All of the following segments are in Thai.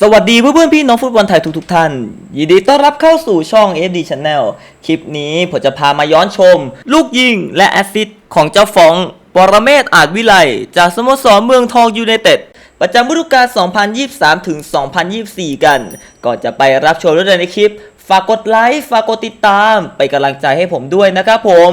สวัสดีเพื่อนๆพี่น้องฟุตบอลไทยทุกๆท่าน ยินดีต้อนรับเข้าสู่ช่อง FD Channel คลิปนี้ผมจะพามาย้อนชม ลูกยิงและแอสซิสต์ของเจ้าฟองปรเมศอาจวิไลจากสโมสรเมืองทองยูไนเต็ดประจำฤดูกาล 2023 ถึง 2024 กัน ก่อนจะไปรับชมด้วยในคลิป ฝากกดไลค์ฝากกดติดตามไปกำลังใจให้ผมด้วยนะครับผม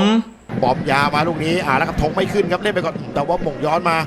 บอมยามาลูกนี้อ่าแล้วครับทงไม่ขึ้นครับเล่นไปก่อนแต่ว่าหม่งย้อนมา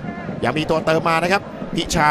ยังมีตัวเติมมานะครับพิชา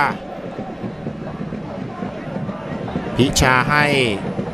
พิชาให้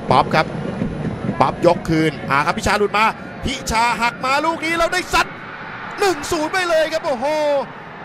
ป๊อปครับ ป๊อปยกคืนอ่าครับพิชาหลุดมา พิชาหักมาลูกนี้แล้วได้ซัด1-0ไปเลยครับโอ้โห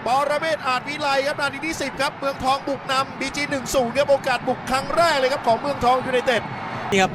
ประเมศอาจวิไลครับนาทีที่ 10 ครับ เมืองทองบุกนำบีจี1-0ครับโอกาสบุกครั้งแรกเลยครับของเมืองทองยูไนเต็ดนี่ครับ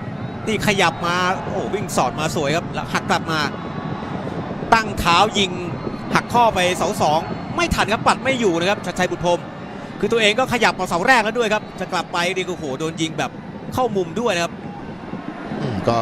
นี่ขยับมาโอ้หวิ่งสอดมาสวยครับแล้วหักกลับมา ตั้งเท้ายิงหักข้อไปเสาสองไม่ทันครับปัดไม่อยู่นะครับชัดชัยบุตรพรม คือตัวเองก็ขยับมาเสาแรกแล้วด้วยครับ จะกลับไปดีก็โหโดนยิงแบบเข้ามุมด้วยนะครับก็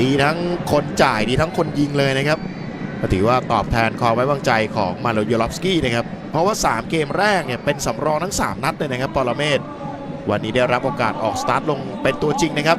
ดีทั้งคนจ่ายดีทั้งคนยิงเลยนะครับก็ถือว่าตอบแทนความไว้วางใจของมาโลโยลอฟสกี้นะครับ เพราะว่า 3 เกมแรกเนี่ยเป็นสำรองทั้ง 3 นัดเลยนะครับปรเมศวันนี้ได้รับโอกาสออกสตาร์ทลงเป็นตัวจริงนะครับ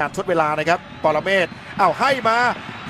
การทดเวลานะครับปรเมศเอาให้มา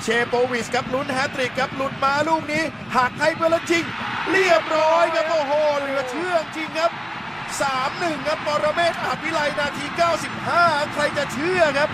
เชโปวิสครับลุ้นแฮตทริกครับหลุดมาลูกนี้หักให้เพื่อนแล้วจริง เรียบร้อยครับโอ้โหเหลือเชื่อจริงครับ 3-1 ครับปรเมศอาจวิไลนาที 95 ใครจะเชื่อครับ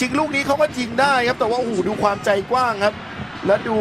จริงลูกนี้เขาก็ยิงได้ครับ แต่ว่าโอ้โหดูความใจกว้างครับ แล้วดู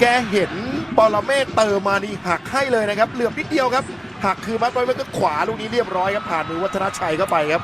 แกเห็นปรเมศเติมมานี่หักให้เลยนะครับ เหลือบนิดเดียวครับ หักคือมัดไว้มันก็ขวาลูกนี้เรียบร้อยครับผ่านมือวัฒนชัยเข้าไปครับ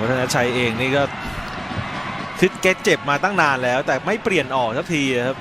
วัฒนชัยเองนี่ก็คือแกเจ็บมาตั้งนานแล้ว แต่ไม่เปลี่ยนออกสักทีครับ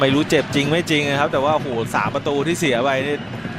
ไม่รู้เจ็บจริงไม่จริงนะครับ แต่ว่าโอ้โหสามประตูที่เสียไปนี่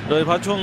โดยเฉพาะช่วง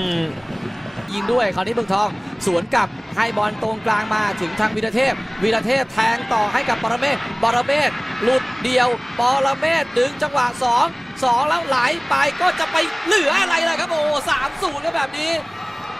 ยิงด้วยคราวนี้เมืองทอง สวนกลับให้บอลตรงกลางมาถึงทางวีรเทพวีรเทพแทงต่อให้กับปรเมศปรเมศหลุดเดียวปรเมศดึงจังหวะ2 2 แล้วไหลไปก็จะไปเหลืออะไรล่ะครับโอ้สามศูนย์แบบนี้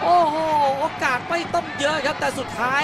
โอ้โหโอกาสไม่ต้องเยอะครับแต่สุดท้าย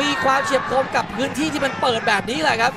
มีความเฉียบคมกับพื้นที่ที่มันเปิดแบบนี้แหละครับ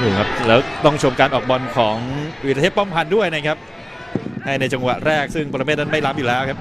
นี่ครับแล้วต้องชมการออกบอลของวีรเทพป้อมพันธ์ด้วยนะครับให้ในจังหวะแรกซึ่งประเมศนั้นไม่รับอยู่แล้วครับ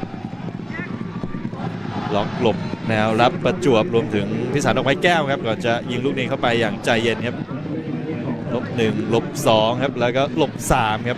ล็อกหลบแนวรับประจวบรวมถึงพิสารดอกไม้แก้วครับก่อนจะยิงลูกนี้เข้าไปอย่างใจเย็นครับลบหนึ่งลบสองครับแล้วก็ลบสามครับ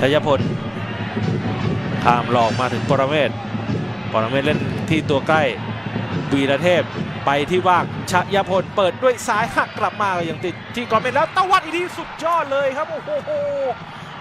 ชัยพลตามหลอกมาถึงปรเมศปรเมศเล่นที่ตัวใกล้วีรเทพไปที่ว่างชัยพลเปิดด้วยซ้ายหักกลับมาอย่างติดที่กรอบเมศแล้วตะวัดอีกทีสุดยอดเลยครับโอ้โห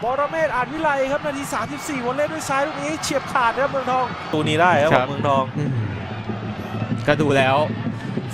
ปรเมศอาจวิไลครับนาที 34วันเล่นด้วยซ้ายลูกนี้เฉียบขาดครับเมืองทองตัวนี้ได้ครับครับเมืองทองอืมก็ดูแล้ว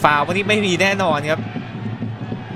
ฟาวล์วันนี้ไม่มีแน่นอนครับ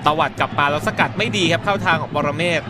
ตวัดกลับมาแล้วสกัดไม่ดีครับเข้าทางของบรเมศ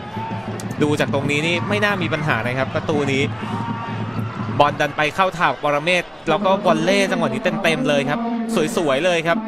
ดูจากตรงนี้นี่ไม่น่ามีปัญหานะครับ ประตูนี้ บอลดันไปเข้าทางบรเมศแล้วก็บอลเล่จังหวะนี้เต็มๆเลยครับ สวยๆเลยครับ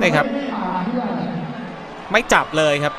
นี่ครับ ไม่จับเลยครับ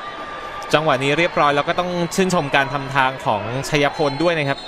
จังหวะนี้เรียบร้อยแล้วก็ต้องชื่นชมการทำทางของชัยพลด้วยนะครับ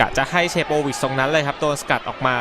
กะจะให้เชโปวิชตรงนั้นเลยครับโดนสกัดออกมา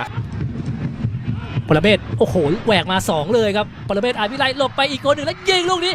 ปรเมศโอ้โหแหวกมา 2 เลยครับปรเมศอาวิไลหลบไปอีกคนหนึ่งแล้วยิงลูกนี้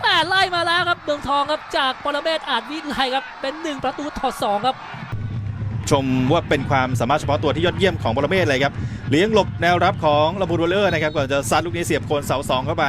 แหม่ไล่มาแล้วครับเมืองทองครับจากปรเมศอาจวิไลครับเป็น 1 ประตูต่อ2ครับ ชมว่าเป็นความสามารถเฉพาะตัวที่ยอดเยี่ยมของบรเมศเลยครับเลี้ยงหลบแนวรับของลาบูดวลเลอร์นะครับก่อนจะซัดลูกนี้เสียบโคนเสาสองเข้าไป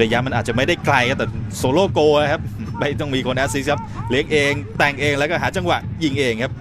ระยะมันอาจจะไม่ได้ไกลครับแต่โซโล่โกลนะครับไม่ต้องมีคนแอสซิสต์ครับเลี้ยงเองแต่งเองแล้วก็หาจังหวะยิงเองครับ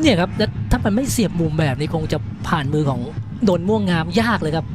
เนี่ยครับแล้วถ้ามันไม่เสียบมุมแบบนี้คงจะผ่านมือของดนม่วงงามยากเลยครับ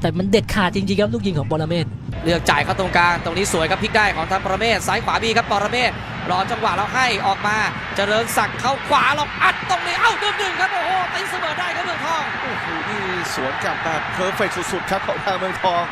แต่มันเด็ดขาดจริงๆครับลูกยิงของปรเมศเลือกจ่ายเข้าตรงกลางตรงนี้สวยครับพลิกได้ของทางปรเมศซ้ายขวาบีครับปรเมศรอจังหวะแล้วให้ออกมาเจริญศักดิ์เข้าขวาลองอัดตรงนี้เอ้าหนึ่งหนึ่งครับโอ้โหตีเสมอได้ครับเมืองทองโอ้โหนี่สวนกลับแบบเพอร์เฟกสุดๆครับของทางเมืองทอง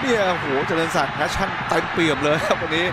เนี่ยโอ้โหเจริญศักดิ์แพชชั่นเต็มเปี่ยมเลยครับวันนี้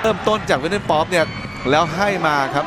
เริ่มต้นจากเวเนนป๊อปเนี่ยแล้วให้มาครับ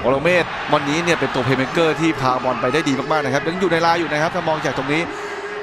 โอโลเมตวันนี้เนี่ยเป็นตัวเพลย์เม k เกอร์ที่พาบอลไปได้ดีมากๆนะครับยังอยู่ในลายอยู่นะครับถ้ามองจากตรงนี้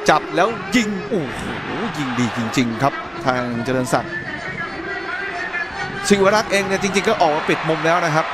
จับแล้วยิงโอ้โหยิงดีจริง ๆ ครับ ทางเจริญศักดิ์สิวรักษ์เองเนี่ยจริง ๆ ก็ออกมาปิดมุมแล้วนะครับ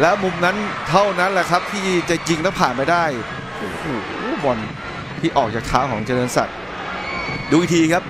แล้วมุมนั้นเท่านั้นแหละครับที่จะยิงแล้วผ่านไปได้โอ้โหบอลที่ออกจากเท้าของเจริญศักดิ์ดูอีกทีครับ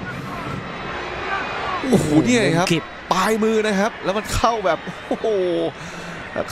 โอ้โหเนี่ยครับกิบปลายมือนะครับ แล้วมันเข้าแบบโอ้โห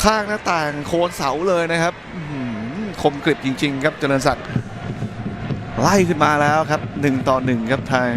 ข้างหน้าต่างโคนเสาเลยนะครับอื้อหือคมกริบจริง ๆ ครับเจริญศักดิ์ ไล่ขึ้นมาแล้วครับหนึ่งต่อหนึ่งครับทาง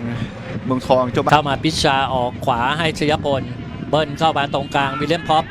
เมืองทองเจ้าบ้านเข้ามาพิชาออกขวาให้ชยพล เบิ้ลเข้ามาตรงกลางวิลเลียมพ็อป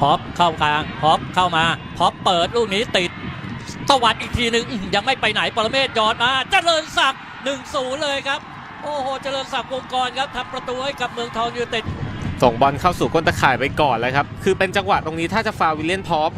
พ็อปเข้ากลางพ็อปเข้ามาพ็อปเปิดลูกนี้ติดตวัดอีกทีหนึ่งอื้อยังไม่ไปไหนปรเมศยอดมาเจริญศักดิ์หนึ่งศูนย์เลยครับโอ้โหเจริญศักดิ์วงกรครับทำประตูให้กับเมืองทองยูไนเต็ดส่งบอลเข้าสู่ก้นตะข่ายไปก่อนเลยครับ คือเป็นจังหวะตรงนี้ถ้าจะฟาววิลเลียนพอป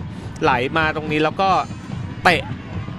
ไหลมาตรงนี้แล้วก็เตะ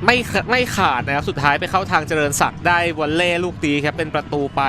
ไม่ขไม่ขาดนะครับ สุดท้ายไปเข้าทางเจริญศักดิ์ได้วอลเล่ลูกตีครับ เป็นประตูไป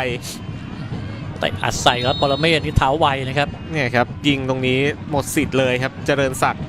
แต่อัดใส่ครับปรเมศนี่เท้าไวนะครับเนี่ยครับ ยิงตรงนี้หมดสิทธิ์เลยครับ เจริญศักดิ์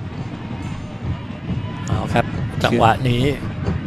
เอาครับจังหวะนี้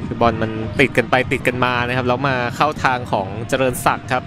คือบอลมันติดกันไปติดกันมานะครับ แล้วมาเข้าทางของเจริญศักดิ์ครับ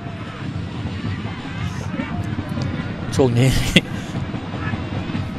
ช่วงนี้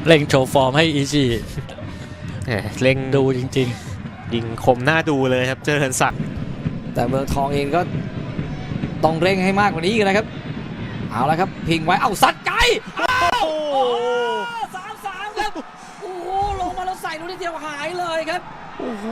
เร่งโชว์ฟอร์มให้อีจีแหมเล็งดูจริง ยิงคมหน้าดูเลยครับเจริญศักดิ์แต่เมืองทองเองก็ต้องเร่งให้มากกว่านี้อีกนะครับ เอาละครับ พิงไว้ เอาซัดไกลอ้าวสามสามครับ โอ้โหลงมาแล้วใส่ลูกนิดเดียวหายเลยครับ โอ้โห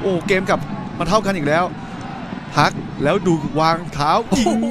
โอ้เกมกลับมาเท่ากันอีกแล้วพักแล้วดูวางเท้ายิงโอ้โห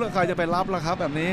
แล้วใครจะไปรับล่ะครับ แบบนี้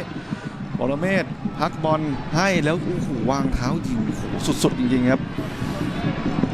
บอลเมศพักบอลให้แล้วโอ้โหวางเท้ายิงโอ้โหสุดๆจริงๆครับ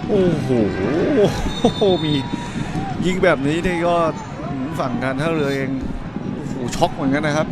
โอ้โหโอ้โหมียิงแบบนี้นี่ก็หืมฝั่งการท่าเรือเองโอ้โหช็อกเหมือนกันนะครับ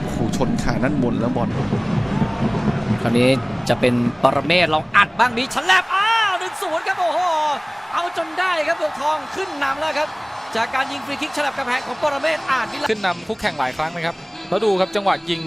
โอ้โหชนขาด้านบนแล้วบอลคราวนี้จะเป็นปรเมศลองอัดบ้างมีฉลับอ้าวหนึ่งศูนย์ครับโอ้โหเอาจนได้ครับเมืองทองขึ้นนำแล้วครับจากการยิงฟรีคิกฉลับกระแพงของปรเมศอาจวิลาขึ้นนำคู่แข่งหลายครั้งนะครับแล้วดูครับจังหวะยิง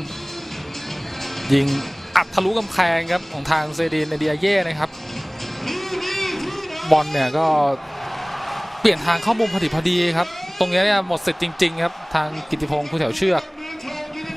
ยิงอัดทะลุกำแพงครับของทางเซดีนในเดียเย่นะครับ บอลเนี่ยก็เปลี่ยนทางเข้ามุมพอดีพอดีครับ ตรงนี้เนี่ยหมดสิทธิ์จริง ๆ ครับ ทางกิติพงศ์ผู้แถวเชือก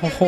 โอ้โห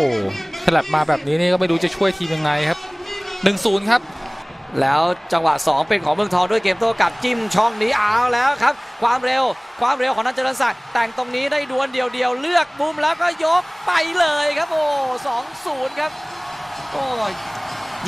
ฉลับมาแบบนี้นี่ก็ไม่รู้จะช่วยทีมยังไงครับ1-0ครับแล้วจังหวะ 2 เป็นของเมืองทองด้วยเกมโต้กลับจิ้มช่องนี้เอาแล้วครับ ความเร็วความเร็วของนันเจริญศักดิ์แต่งตรงนี้ได้ดวลเดียวๆ เลือกมุมแล้วก็ยกไปเลยครับโอ้สองศูนย์ครับโอ้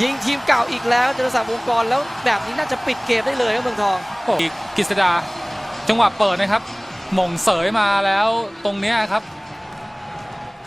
ยิงทีมเก่าอีกแล้วเจริญศักดิ์วงกรแล้วแบบนี้น่าจะปิดเกมได้เลยครับเมืองทองอีกกฤษดาจังหวะเปิดนะครับหม่งเสยมาแล้วตรงเนี้ยครับ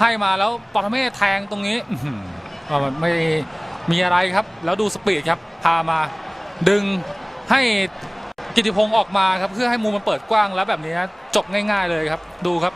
ให้มาแล้วปรเมศแทงตรงนี้ว่ามันไม่มีอะไรครับ แล้วดูสปีดครับ พามาดึงให้กิติพงศ์ออกมาครับ เพื่อให้มุมมันเปิดกว้างแล้วแบบนี้จบง่าย ๆ เลยครับ ดูครับ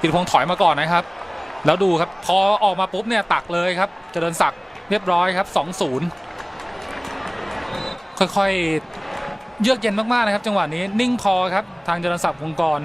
กิติพงศ์ถอยมาก่อนนะครับ แล้วดูครับ พอออกมาปุ๊บเนี่ยตักเลยครับเจริญศักดิ์ เรียบร้อยครับ 2-0 ค่อยๆ เยือกเย็นมากๆนะครับ จังหวะนี้นิ่งพอครับ ทางเจริญศักดิ์วงกร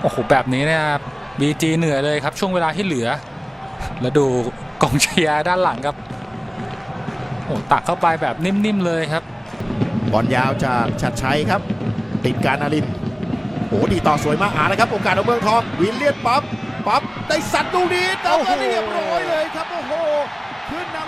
โอ้โหแบบนี้เนี่ยบีจีเหนื่อยเลยครับ ช่วงเวลาที่เหลือ แล้วดูกองเชียร์ด้านหลังครับโอ้ตักเข้าไปแบบนิ่มๆเลยครับบอลยาวจากชัดชัยครับ ติดการนารินทร์โอ้ดีต่อสวยมากอานะครับโอกาสของเมืองทองวิลเลียนป๊อปป๊อปได้สัตว์ลูกนี้เติมมาได้เรียบร้อยเลยครับโอ้โหขึ้นนำ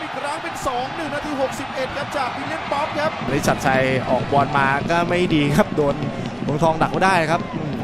อีกครั้งเป็น 2 1 นาที 61 ครับจากวิลเลียนป๊อปครับริชัดชัยออกบอลมาก็ไม่ดีครับ โดนเมืองทองดักไม่ได้ครับอืม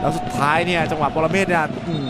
แล้วสุดท้ายเนี่ยจังหวะปรเมศเนี่ยอืม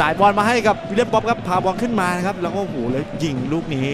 จ่ายบอลมาให้กับวิลเลียมป๊อปครับพาบอลขึ้นมานะครับแล้วก็โอ้โหเลยยิงลูกนี้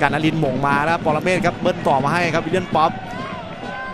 การนารินทร์หม่งมาแล้วปรเมศครับเบิ้ลต่อมาให้ครับวิลเลียมป๊อป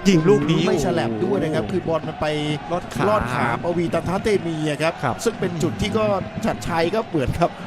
ยิงลูกนี้ไม่ฉลับด้วยนะครับ คือบอลมันไปลอดขาลอดขาปวีตันทาเตมีอะครับครับ ซึ่งเป็นจุดที่ก็ชัดชัยก็เปิดครับแหม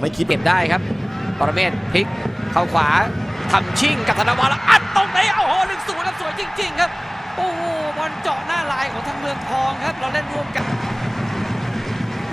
ไม่คิดเก็บได้ครับ ปรเมศพลิกเข้าขวาทำชิ่งกับธนวัฒน์แล้วอัดตรงนี้โอ้โหหนึ่งศูนย์ครับสวยจริง ๆ ครับ โอ้โหบอลเจาะหน้าลายของทางเมืองทองครับ เราเล่นร่วมกัน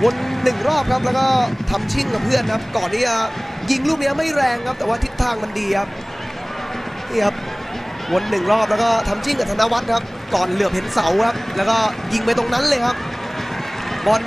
วนหนึ่งรอบครับแล้วก็ทำชิ่งกับเพื่อนครับ ก่อนที่จะยิงลูกเนี้ยไม่แรงครับ แต่ว่าทิศทางมันดีครับนี่ครับวนหนึ่งรอบแล้วก็ทำชิ่งกับธนวัฒน์ครับ ก่อนเหลือบเห็นเสาครับ แล้วก็ยิงไปตรงนั้นเลยครับ บอล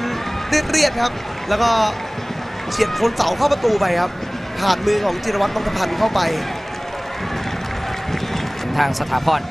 เรียดๆครับ แล้วก็ เฉียดคนเสาเข้าประตูไปครับผ่านมือของจิรวัตรบังสะพันธ์เข้าไป ทางสถาพร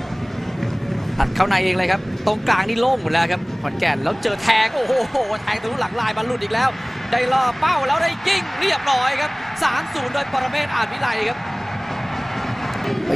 ตัดเข้าในเองเลยครับ ตรงกลางนี่โล่งหมดแล้วครับขอนแก่นแล้วเจอแทงโอ้โหแทงทะลุหลังลายบอลหลุดอีกแล้ว ได้ล่อเป้าแล้วได้ยิงเรียบร้อยครับ 3-0 โดยปรเมศอาจวิไลครับ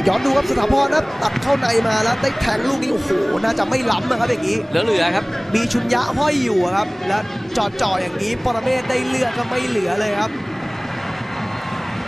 ย้อนดูครับสถาพรนะตัดเข้าในมาแล้วได้แทงลูกนี้โอ้โหน่าจะไม่ล้ำนะครับอย่างนี้เหลือๆครับ มีชุนยะห้อยอยู่อะครับ แล้วจอดจ่ออย่างนี้ปรเมศได้เลือกก็ไม่เหลือเลยครับ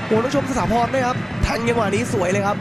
โอ้ต้องชมสถาพรด้วยครับแทงจังหวะนี้สวยเลยครับ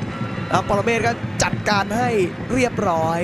แล้วปรเมศก็จัดการให้เรียบร้อย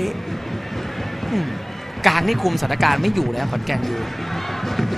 กลางนี่คุมสถานการณ์ไม่อยู่เลยครับขอนแก่นอยู่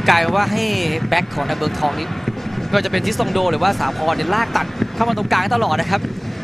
กลายเป็นว่าให้แบ็คของนาเบิร์กทองนี้ไม่ว่าจะเป็นทิสซองโดหรือว่าสาพรเนี่ยลากตัดเข้ามาตรงกลางตลอดนะครับ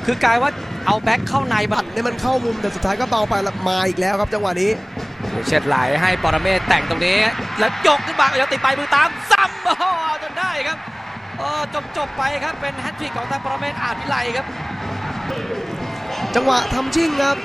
คือกลายว่าเอาแบ็คเข้าในบัปัตดเนี่ยมันเข้ามุมแต่สุดท้ายก็เบาไปแล้วมาอีกแล้วครับจังหวะนี้เช็ดไหลให้ปรเมศแต่งตรงนี้ แล้วยกขึ้นมาแล้วติดไปมือตามซ้ำโอ้โหเอาจนได้ครับเออจบจบๆไปครับเป็นแฮตทริกของทางปรเมศอาจวิไลครับ จังหวะทำชิ่งครับ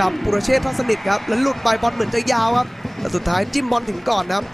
กับปุรเชษฐ์ทัศนิตครับแล้วหลุดไปบอลเหมือนจะยาวครับแต่สุดท้ายจิ้มบอลถึงก่อนนะครับ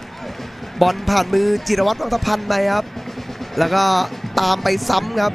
บอลผ่านมือจิรวัตรวังทพันธ์ไปครับ แล้วก็ตามไปซ้ำครับ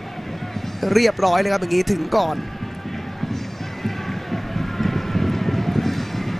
เรียบร้อยเลยครับอย่างนี้ถึงก่อน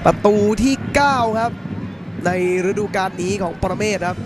ประตูที่ 9 ครับ ในฤดูกาลนี้ของปรเมศครับ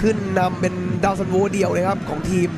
ขึ้นนำเป็นดาวซันโวเดียวเลยครับของทีม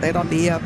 ในตอนนี้ครับ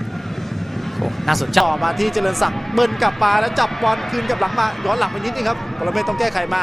น่าสนใจต่อมาที่เจริญศักดิ์เบิ้ลกลับมาแล้วจับบอลคืนกลับหลังมาย้อนหลังไปนิดนึงครับปรเมศต้องแก้ไขมา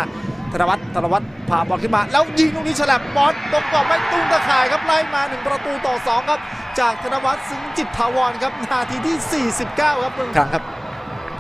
ธนวัฒน์ธนวัฒน์พาบอลขึ้นมา แล้วยิงลูกนี้ฉลับบอลตรงกรอบไม่ตุ้งตะข่ายครับไล่มาหนึ่งประตูต่อสองครับ จากธนวัฒน์สิงห์จิตทาวรครับนาทีที่ 49 ครับเมืองครั้งครับ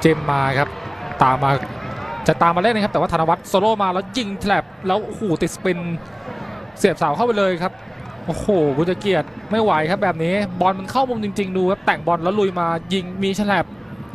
เจมมาครับ ตามมาจะตามมาเล่นนะครับ แต่ว่าธนวัฒน์โซโล่มาแล้วยิงแถลบแล้วโอ้โหติดสปินเสียบเสาเข้าไปเลยครับโอ้โหบุญเกียรติไม่ไหวครับแบบนี้ บอลมันเข้ามุมจริง ๆ ดูครับแต่งบอลแล้วลุยมายิงมีฉลับ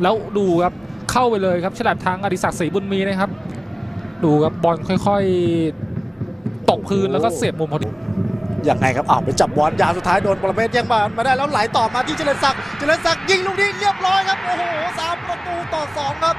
แล้วดูครับเข้าไปเลยครับฉลับทางอดิศักดิ์ศรีบุญมีนะครับ ดูครับบอลค่อย ๆ ตกพื้นแล้วก็เสียบมุมพอดี ยังไงครับอ้าวไปจับบอลยาวสุดท้ายโดนปรเมศแย่งบอลมาได้แล้วไหลต่อมาที่เจริญศักดิ์เจริญศักดิ์ยิงลูกนี้เรียบร้อยครับโอ้โหสามประตูต่อสองครับ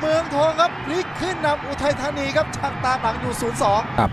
เมืองทองครับพลิกขึ้นนำอุทัยธานีครับชักตามหลังอยู่0-2ครับ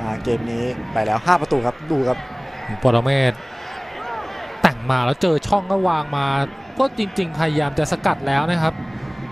อ่าเกมนี้ไปแล้ว 5 ประตูครับดูครับปรเมศแต่งมาแล้วเจอช่องก็วางมา ก็จริง ๆ พยายามจะสกัดแล้วนะครับ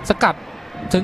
สกัด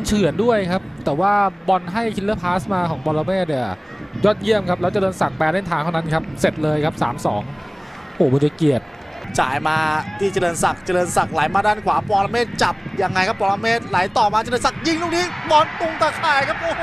เฉือนๆด้วยครับ แต่ว่าบอลให้คิลเลอร์พาสมาของปรเมศเนี่ยยอดเยี่ยมครับ แล้วเจริญศักดิ์แปลเล่นทางเท่านั้นครับ เสร็จเลยครับ 3-2 โอ้โหบุญเกียรติจ่ายมาที่เจริญศักดิ์เจริญศักดิ์ไหลมาด้านขวาปรเมศจับยังไงครับปรเมศไหลต่อมาเจริญศักดิ์ยิงลูกนี้บอลตุงตะข่ายครับโอ้โห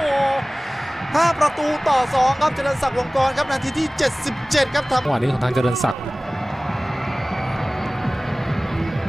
ห้าประตูต่อสองครับเจริญศักดิ์วงกรครับนาทีที่ 77 ครับทำจังหวะนี้ของทางเจริญศักดิ์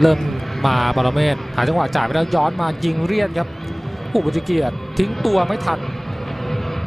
เริ่มมาปรเมศหาจังหวะจ่ายไปแล้วย้อนมายิงเรียนครับ ผู้บุญเกียรติทิ้งตัวไม่ทัน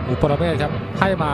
อุปรเมศครับให้มา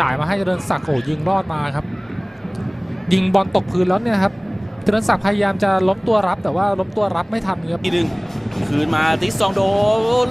จ่ายมาให้เจริญศักดิ์โอ้ยิงรอดมาครับ ยิงบอลตกพื้นแล้วเนี่ยครับเจริญศักดิ์พยายามจะล้มตัวรับแต่ว่าล้มตัวรับไม่ทันครับทีหนึ่งคืนมาติสซองโด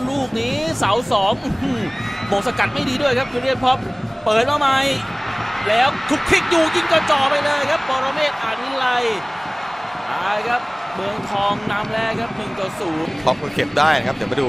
ลูกนี้เสาสองอื้อหือโมงสกัดไม่ดีด้วยครับคือเรียนพอเปิดมาใหม่แล้วทุกคลิกอยู่ยิงจ่อๆไปเลยครับบรเมศอาจวิไลตาครับ เมืองทองนำแล้วครับ1ต่อ0ท็อปก็เก็บได้นะครับ เดี๋ยวมาดู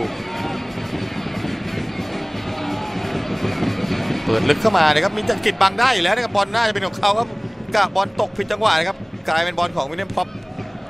เปิดลึกเข้ามานะครับมีจักริดบังได้อยู่แล้วนะครับบอลน่าจะเป็นของเขาครับกะบอลตกผิดจังหวะนะครับกลายเป็นบอลของวินเนียมพ็อป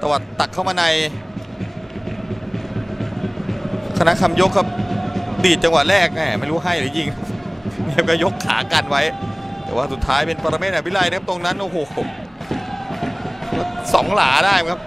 ตวัดตักเข้ามาใน คณะคำยกครับดีดจังหวะแรกแหมไม่รู้ให้หรือยิงเนี่ยก็ยกขากันไว้ แต่ว่าสุดท้ายเป็นปรเมศอภิไลนะครับตรงนั้นโอ้โหสองหลาได้ครับ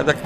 แต่จะ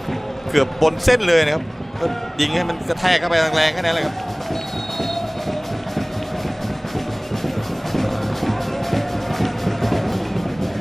เกือบบนเส้นเลยนะครับก็ยิงให้มันกระแทกเข้าไปแรงๆแค่นั้นแหละครับ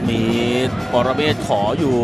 มีปรเมศขออยู่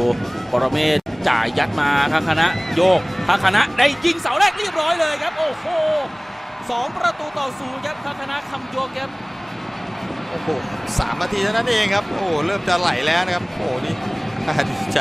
ปรเมศจ่ายยัดมาทางคณะโยกทางคณะได้ยิงเสาแรกเรียบร้อยเลยครับ โอ้โหสองประตูต่อศูนย์ครับทางคณะคำโยกครับโอ้โหสามนาทีเท่านั้นเองครับ โอ้โหเริ่มจะไหลแล้วนะครับ โอ้โหนี่น่าดีใจ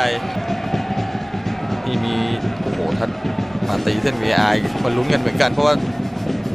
นี่มีโอ้โหท่านมาตีเส้น VI มาลุ้นกันเหมือนกัน เพราะว่า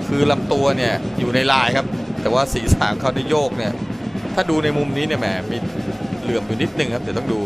คือลำตัวเนี่ยอยู่ในลายครับ แต่ว่าสีสามเขาได้โยกเนี่ย ถ้าดูในมุมนี้เนี่ยแหมมีเหลื่อมอยู่นิดนึงครับเดี๋ยวต้องดู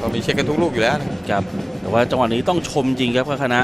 ก็มีเช็คกันทุกลูกอยู่แล้วนะครับแต่ว่าจังหวะนี้ต้องชมจริงครับคณะ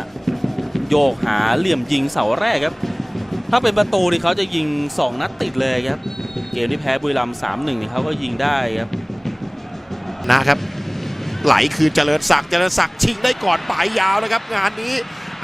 โยกหาเหลี่ยมยิงเสาแรกครับ ถ้าเป็นประตูนี่เขาจะยิง 2 นัดติดเลยครับ เกมที่แพ้บุรีรัมย์สามหนึ่งนี่เขาก็ยิงได้ครับนะครับ ไหลคือเจริญศักดิ์เจริญศักดิ์ชิงได้ก่อนปลายยาวนะครับ งานนี้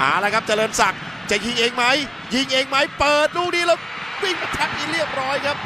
อาละครับเจริญศักดิ์จะยิงเองไหมยิงเองไหมเปิดลูกนี้แล้ววิ่งมาทักอินเรียบร้อยครับ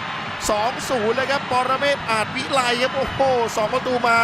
2-0เลยครับปรเมศอาจวิไลครับโอ้โหสองประตูมา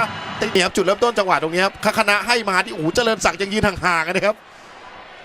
ติดเนี่ยครับจุดเริ่มต้นจังหวะตรงนี้ครับคณะให้มาที่โอ้โหเจริญศักดิ์ยังยืนห่างๆกันนะครับ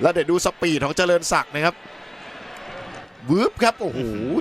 แล้วเดี๋ยวดูสปีดของเจริญศักดิ์นะครับวืบครับโอ้โห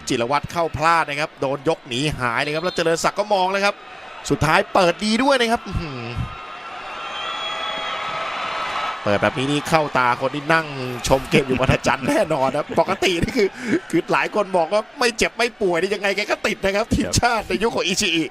จิรวัตรเข้าพลาดนะครับ โดนยกหนีหายเลยครับแล้วเจริญศักดิ์ก็มองเลยครับ สุดท้ายเปิดดีด้วยนะครับอื้อหือเปิดแบบนี้นี่เข้าตาคนที่นั่งชมเกมอยู่วันจันทร์แน่นอนนะครับปกตินี่คือคือหลายคนบอกว่าไม่เจ็บไม่ป่วยนี่ยังไงแกก็ติดนะครับทีมชาติในยุคของอิชิอิ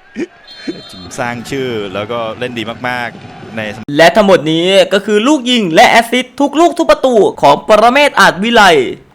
สร้างชื่อแล้วก็เล่นดีมากๆในและทั้งหมดนี้ก็คือลูกยิงและแอสซิสต์ทุกลูกทุกประตูของปรเมศอาจวิไล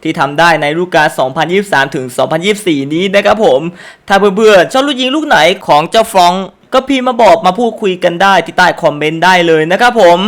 ที่ทำได้ในฤดูกาล 2023 ถึง 2024 นี้นะครับผม ถ้าเพื่อนๆชอบลูกยิงลูกไหนของเจ้าฟรองก์ ก็พิมพ์มาบอกมาพูดคุยกันได้ที่ใต้คอมเมนต์ได้เลยนะครับผม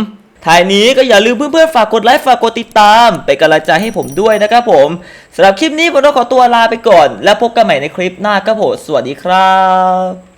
ท้ายนี้ก็อย่าลืมเพื่อนๆฝากกดไลค์ฝากกดติดตามเป็นกำลังใจให้ผมด้วยนะครับผมสำหรับคลิปนี้ผมต้องขอตัวลาไปก่อน แล้วพบกันใหม่ในคลิปหน้าครับผมสวัสดีครับ